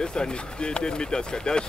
less than 10 meters kadash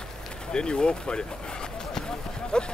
then you walk pale kadash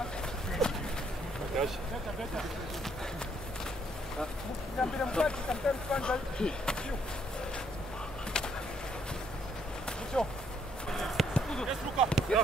Yeah,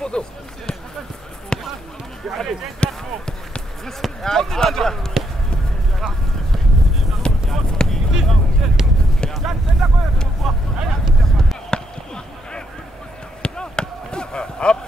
Up.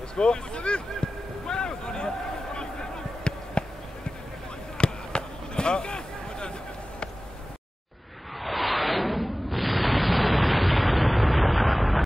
Let's go.